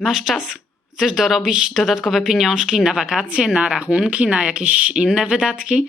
Masz czas? Chcesz dorobić dodatkowe pieniążki na wakacje, na rachunki, na jakieś inne wydatki?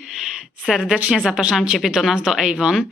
Serdecznie zapraszam Ciebie do nas do Avon.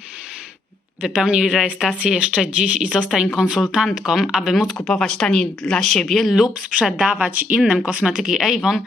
Wypełnij rejestrację jeszcze dziś i zostań konsultantką, aby móc kupować taniej dla siebie lub sprzedawać innym kosmetyki Avon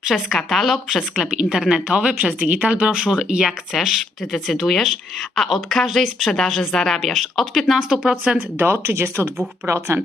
przez katalog, przez sklep internetowy, przez digital brochure, jak chcesz, ty decydujesz, a od każdej sprzedaży zarabiasz od 15% do 32%.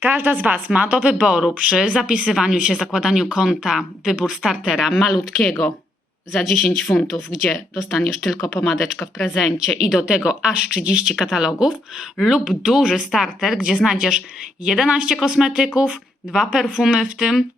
Każda z Was ma do wyboru przy zapisywaniu się, zakładaniu konta wybór startera malutkiego za 10 funtów, gdzie dostaniesz tylko pomadeczkę w prezencie i do tego aż 30 katalogów, lub duży starter, gdzie znajdziesz 11 kosmetyków, dwa perfumy w tym,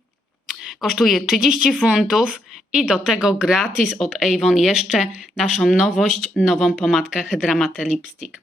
kosztuje 30 funtów i do tego gratis od Avon jeszcze naszą nowość, nową pomadkę Hydramate Lipstick.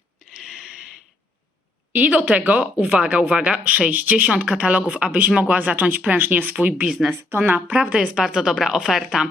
I do tego, uwaga, uwaga, 60 katalogów, abyś mogła zacząć prężnie swój biznes. To naprawdę jest bardzo dobra oferta.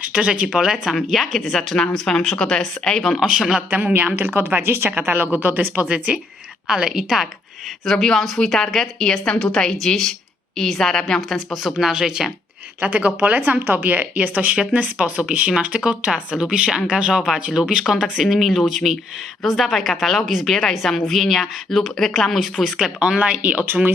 Szczerze Ci polecam. Ja, kiedy zaczynałam swoją przygodę z Avon 8 lat temu, miałam tylko 20 katalogów do dyspozycji, ale i tak zrobiłam swój target i jestem tutaj dziś i zarabiam w ten sposób na życie. Dlatego polecam Tobie, jest to świetny sposób, jeśli masz tylko czas, lubisz się angażować, lubisz kontakt z innymi ludźmi, rozdawaj katalogi, zbieraj zamówienia lub reklamuj swój sklep online i otrzymuj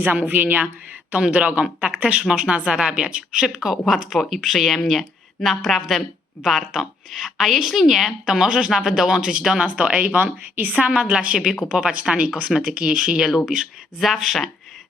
zamówienia tą drogą. Tak też można zarabiać. Szybko, łatwo i przyjemnie. Naprawdę warto. A jeśli nie, to możesz nawet dołączyć do nas do Avon i sama dla siebie kupować taniej kosmetyki, jeśli je lubisz. Zawsze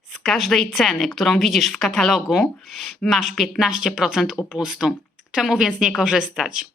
z każdej ceny, którą widzisz w katalogu, masz 15% upustu. Czemu więc nie korzystać?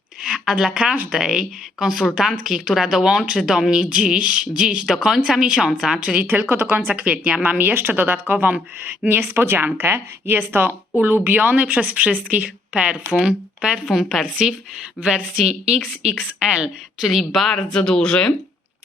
A dla każdej konsultantki, która dołączy do mnie dziś, dziś do końca miesiąca, czyli tylko do końca kwietnia, mam jeszcze dodatkową niespodziankę. Jest to ulubiony przez wszystkich perfum, perfum Persif w wersji XXL, czyli bardzo duży.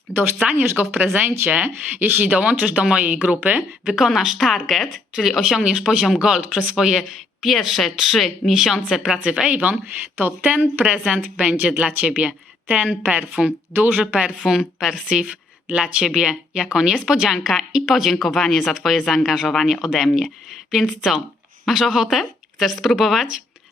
Dostaniesz go w prezencie, jeśli dołączysz do mojej grupy, wykonasz target, czyli osiągniesz poziom gold przez swoje pierwsze trzy miesiące pracy w Avon, to ten prezent będzie dla Ciebie. Ten perfum, duży perfum Persif dla Ciebie jako niespodzianka i podziękowanie za Twoje zaangażowanie ode mnie. Więc co, masz ochotę? Chcesz spróbować?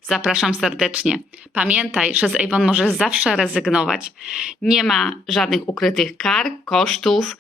Zapraszam serdecznie. Pamiętaj, że z Avon możesz zawsze rezygnować. Nie ma żadnych ukrytych kar, kosztów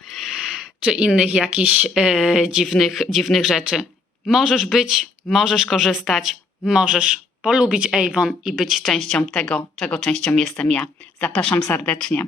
czy innych jakichś e, dziwnych, dziwnych rzeczy. Możesz być, możesz korzystać, możesz polubić Avon i być częścią tego, czego częścią jestem ja. Zapraszam serdecznie.